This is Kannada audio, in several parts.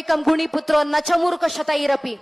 ಏಕಂ ಗುಣಿಪುತ್ರೋ ನಚಮೂರ್ಖ ಶತ ಇರಪಿ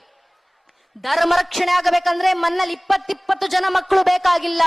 ಧರ್ಮ ರಕ್ಷಣೆ ಆಗಬೇಕಂದ್ರೆ ಮನ್ನಲ್ಲಿ ಇಪ್ಪತ್ತಿಪ್ಪತ್ತು ಜನ ಮಕ್ಕಳು ಬೇಕಾಗಿಲ್ಲ.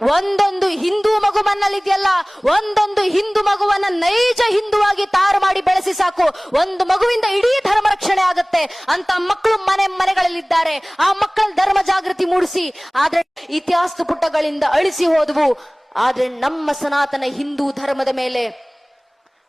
ಒಂದೊಂದು ಹಿಂದೂ ಮಗು ಮನ್ನಲ್ಲಿ ಇದೆಯಲ್ಲ ಒಂದೊಂದು ಹಿಂದೂ ಮಗುವನ್ನ ನೈಜ ಹಿಂದುವಾಗಿ ತಾರು ಮಾಡಿ ಬೆಳೆಸಿ ಸಾಕು. ಒಂದು ಮಗುವಿಂದ ಇಡೀ ಧರ್ಮ ರಕ್ಷಣೆ ಆಗುತ್ತೆ. ಅಂತ ಮಕ್ಕಳು ಮನೆ ಮನೆಗಳಲ್ಲಿದ್ದಾರೆ. ಆ ಮಕ್ಕಳ ಧರ್ಮ ಜಾಗೃತಿ ಮೂಡಿಸಿ, ಆದ್ರೆ ಇತಿಹಾಸ ಪುಟಗಳಿಂದ ಅಳಿಸಿ ಹೋದವು. ಆದ್ರೆ ನಮ್ಮ ಸನಾತನ ಹಿಂದೂ ಧರ್ಮದ ಮೇಲೆ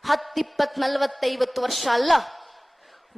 ಹತ್ತಿಪ್ಪತ್ ನಲ್ವತ್ತೈವತ್ತು ವರ್ಷ ಅಲ್ಲ.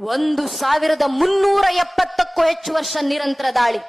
ಒಂದು ಸಾವಿರದ ಮುನ್ನೂರ ಎಪ್ಪತ್ತಕ್ಕೂ ಹೆಚ್ಚು ವರ್ಷ ನಿರಂತರ ದಾಳಿ.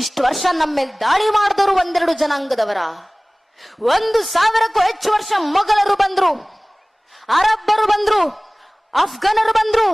ಇಷ್ಟು ವರ್ಷ ನಮ್ಮ ಮೇಲೆ ದಾಳಿ ಮಾಡಿದವರು ಒಂದೆರಡು ಜನಾಂಗದವರ. ಒಂದು ಸಾವಿರಕ್ಕೂ ಹೆಚ್ಚು ವರ್ಷ ಮೊಘಲರು ಬಂದ್ರು, ಅರಬ್ಬರು ಬಂದ್ರು, ಅಫ್ಘಾನರು ಬಂದ್ರು,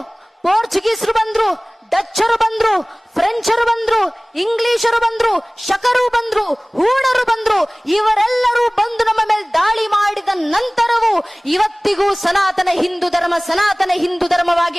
ಪೋರ್ಚುಗೀಸರು ಬಂದ್ರು, ಡಚ್ಚರು ಬಂದ್ರು, ಫ್ರೆಂಚರು ಬಂದ್ರು, ಇಂಗ್ಲಿಷರು ಬಂದ್ರು, ಶಕರು ಬಂದ್ರು, ಹೂಣರು ಬಂದ್ರು, ಇವರೆಲ್ಲರೂ ಬಂದು ನಮ್ಮ ಮೇಲೆ ದಾಳಿ ಮಾಡಿದ ನಂತರವೂ ಇವತ್ತಿಗೂ ಸನಾತನ ಹಿಂದೂ ಧರ್ಮ ಸನಾತನ ಹಿಂದೂ ಧರ್ಮವಾಗಿ